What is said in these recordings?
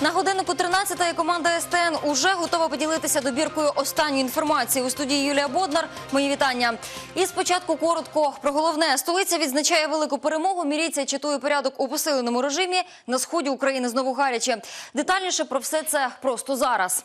На годиннику 13 команда СТН уже готова поділитися добіркою останньої інформації у студії Юлія Боднар. Мої вітання. І спочатку коротко про головне. Столиця відзначає велику перемогу. Міліція читує порядок у посиленому режимі. На сході України знову гаряче. Детальніше про все це просто зараз.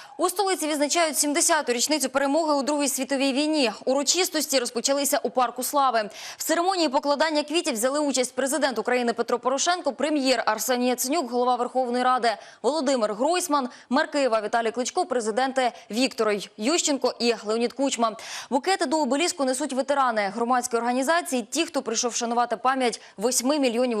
У столиці відзначають 70-ту річницю перемоги у Другій світовій війні. Урочистості розпочалися у парку слави. В церемонії покладання квітів взяли участь президент України Петро Порошенко, прем'єр Арсеній Яценюк, голова Верховної Ради Володимир Гройсман, мер Києва Віталій Кличко, президенти Віктор Ющенко і Леонід Кучма. Букети до обеліску несуть ветерани громадської організації, ті, хто прийшов шанувати пам'ять 8 мільйонів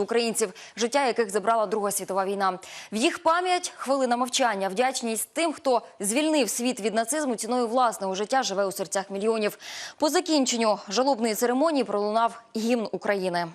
українців, життя яких забрала Друга світова війна. В їх пам'ять хвилина мовчання, вдячність тим, хто звільнив світ від нацизму ціною власного життя, живе у серцях мільйонів. По закінченню жалобної церемонії пролунав гімн України.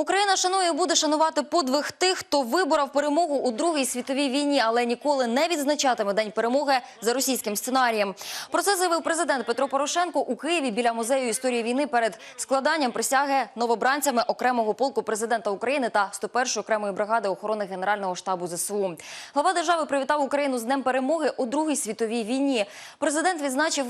Україна шанує і буде шанувати подвиг тих, хто виборов перемогу у Другій світовій війні, але ніколи не відзначатиме День перемоги за російським сценарієм. Про це заявив президент Петро Порошенко у Києві біля музею історії війни перед складанням присяги новобранцями окремого полку президента України та 101-ї окремої бригади охорони Генерального штабу ЗСУ. Глава держави привітав Україну з Днем перемоги у Другій світовій війні. Президент відзначив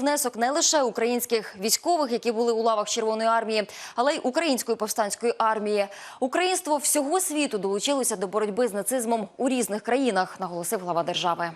внесок не лише українських військових, які були у лавах Червоної армії, але й української повстанської армії. Українство всього світу долучилося до боротьби з нацизмом у різних країнах, наголосив глава держави.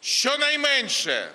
Щонайменше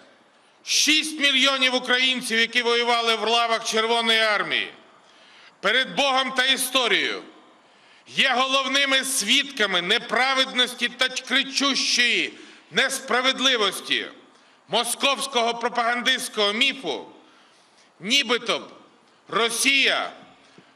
6 мільйонів українців, які воювали в лавах Червоної армії, перед Богом та історією, є головними свідками неправедності та кричущої несправедливості московського пропагандистського міфу, нібито Росія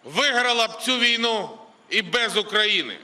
виграла б цю війну і без України.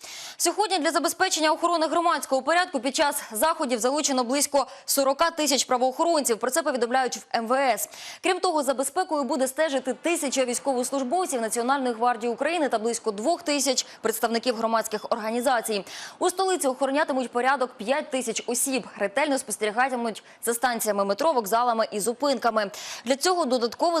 Сьогодні для забезпечення охорони громадського порядку під час заходів залучено близько 40 тисяч правоохоронців. Про це повідомляють в МВС. Крім того, за безпекою буде стежити тисяча військовослужбовців Національної гвардії України та близько двох тисяч представників громадських організацій. У столиці охоронятимуть порядок 5 тисяч осіб. Ретельно спостерігатимуть за станціями метро, вокзалами і зупинками. Для цього додатково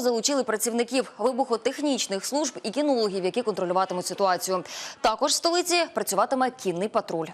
залучили працівників вибухотехнічних служб і кінологів, які контролюватимуть ситуацію. Також в столиці працюватиме кінний патруль.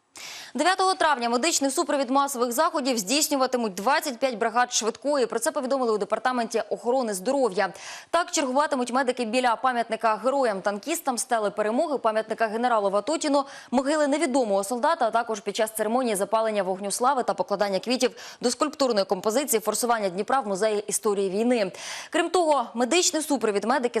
9 травня медичний супровід масових заходів здійснюватимуть 25 бригад швидкої. Про це повідомили у департаменті охорони здоров'я. Так чергуватимуть медики біля пам'ятника героям-танкістам, стели перемоги, пам'ятника генералу Ватутіну, могили невідомого солдата, а також під час церемонії запалення вогню слави та покладання квітів до скульптурної композиції форсування Дніпра в музеї історії війни. Крім того, медичний супровід медики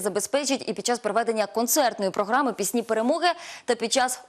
забезпечать і під час проведення концертної програми пісні перемоги та під час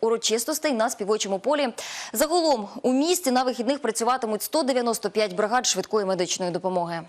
урочистостей, на співочому полі. Загалом у місті на вихідних працюватимуть 195 бригад швидкої медичної допомоги.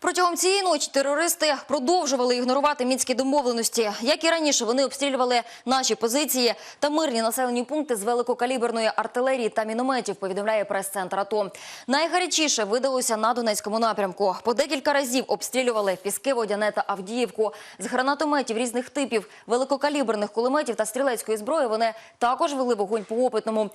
Протягом цієї ночі терористи продовжували ігнорувати мінські домовленості. Як і раніше, вони обстрілювали наші позиції та мирні населені пункти з великокаліберної артилерії та мінометів. Повідомляє прес-центр АТО. Найгарячіше видалося на Донецькому напрямку. По декілька разів обстрілювали Піски, Водяне та Авдіївку. З гранатометів різних типів, великокаліберних кулеметів та стрілецької зброї вони також вели вогонь по опитному.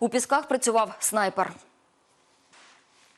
У пісках працював снайпер.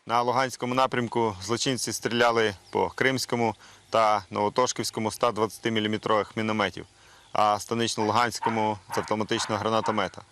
На Луганському напрямку злочинці стріляли по Кримському та Новотошківському 120-мм мінометів, а станично-Луганському з автоматичного гранатомета.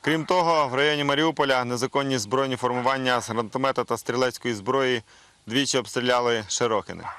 Крім того, в районі Маріуполя незаконні збройні формування з гранатомета та стрілецької зброї двічі обстріляли Широкине.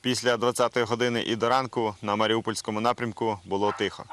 Після 20-ї години і до ранку на Маріупольському напрямку було тихо.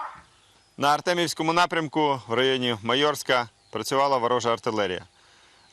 На Артемівському напрямку в районі Майорська працювала ворожа артилерія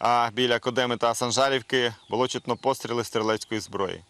а біля Кодеми та Санжарівки було чутно постріли стрілецької зброї.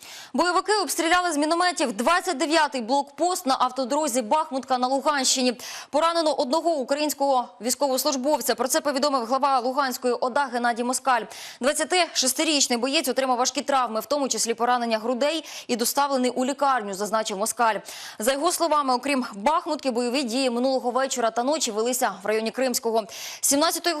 Бойовики обстріляли з мінометів 29-й блокпост на автодорозі Бахмутка на Луганщині. Поранено одного українського військовослужбовця. Про це повідомив глава Луганської ОДА Геннадій Москаль. 26-річний боєць отримав важкі травми, в тому числі поранення грудей, і доставлений у лікарню, зазначив Москаль. За його словами, окрім Бахмутки, бойові дії минулого вечора та ночі велися в районі Кримського. З 17-ї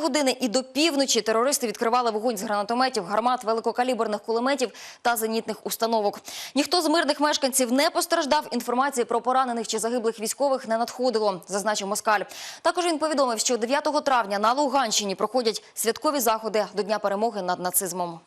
години і до півночі терористи відкривали вогонь з гранатометів, гармат, великокаліберних кулеметів та зенітних установок. Ніхто з мирних мешканців не постраждав. Інформації про поранених чи загиблих військових не надходило, зазначив Москаль. Також він повідомив, що 9 травня на Луганщині проходять святкові заходи до Дня перемоги над нацизмом.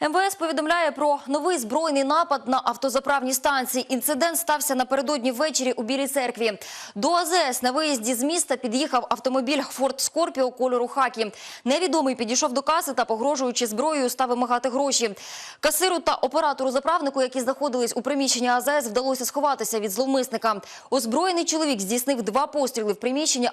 МВС повідомляє про новий збройний напад на автозаправні станції. Інцидент стався напередодні ввечері у Білій церкві. До АЗС на виїзді з міста під'їхав автомобіль «Форд Скорпіо» кольору хакі. Невідомий підійшов до каси та, погрожуючи зброєю, став вимагати гроші. Касиру та оператору заправнику, які знаходились у приміщенні АЗС, вдалося сховатися від зловмисника. Озброєний чоловік здійснив два постріли в приміщенні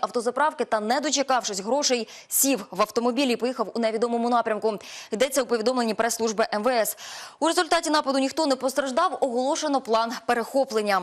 автозаправки та, не дочекавшись грошей, сів в автомобіль і поїхав у невідомому напрямку. Йдеться у повідомленні прес-служби МВС. У результаті нападу ніхто не постраждав. Оголошено план перехоплення.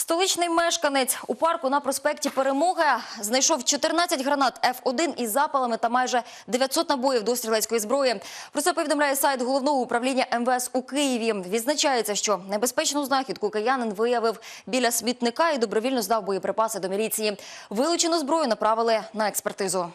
Столичний мешканець у парку на проспекті Перемоги знайшов 14 гранат F1 із запалами та майже 900 набоїв до стрілецької зброї. Про це повідомляє сайт головного управління МВС у Києві. Відзначається, що небезпечну знахідку киянин виявив біля смітника і добровільно здав боєприпаси до міліції. Вилучену зброю направили на експертизу.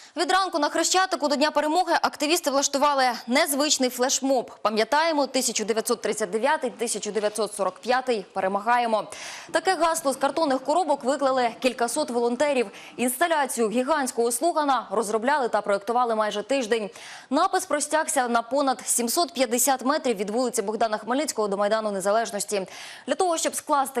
Від ранку на Хрещатику до Дня перемоги активісти влаштували незвичний флешмоб. Пам'ятаємо 1939-1945 перемагаємо. Таке гасло з картонних коробок виклали кількасот волонтерів. Інсталяцію гігантського слугана розробляли та проєктували майже тиждень. Напис простягся на понад 750 метрів від вулиці Богдана Хмельницького до Майдану Незалежності. Для того, щоб скласти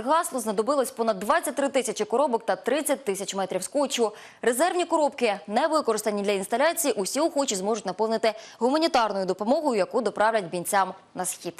гасло, знадобилось понад 23 тисячі коробок та 30 тисяч метрів скотчу. Резервні коробки не використані для інсталяції. Усі охочі зможуть наповнити гуманітарною допомогою, яку доправлять бійцям на схід.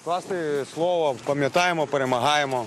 Скласти слово, пам'ятаємо, перемагаємо.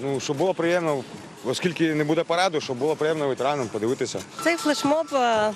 Ну, щоб було приємно, оскільки не буде параду, щоб було приємно ветеранам подивитися. Цей флешмоб е,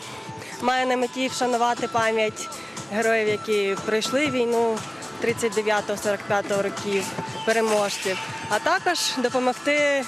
має на меті вшанувати пам'ять героїв, які пройшли війну 39-45 років, переможців, а також допомогти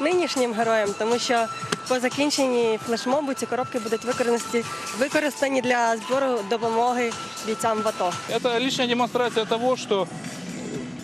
нинішнім героям, тому що по закінченні флешмобу ці коробки будуть використані, використані для збору допомоги бійцям в АТО. Это личная демонстрация того, что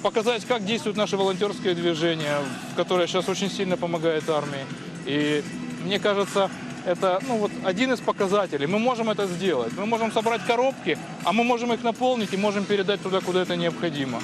показать, как действует наше волонтерское движение, которое сейчас очень сильно помогает армии. И мне кажется, это ну, вот один из показателей. Мы можем это сделать. Мы можем собрать коробки, а мы можем их наполнить и можем передать туда, куда это необходимо.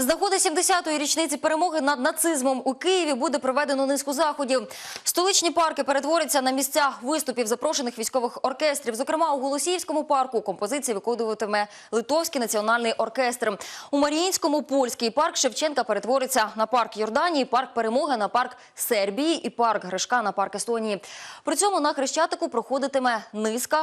З нагоди 70-ї річниці перемоги над нацизмом у Києві буде проведено низку заходів. Столичні парки перетворяться на місця виступів запрошених військових оркестрів. Зокрема, у Голосіївському парку композиції виконуватиме Литовський національний оркестр. У Маріїнському польський парк Шевченка перетвориться на парк Йорданії, парк Перемоги на парк Сербії і парк Гришка на парк Естонії. При цьому на Хрещатику проходитиме низка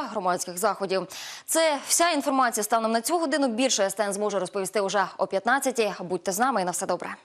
громадських заходів. Це вся інформація станом на цю годину. Більше СТН зможе розповісти уже о 15-й. Будьте з нами і на все добре.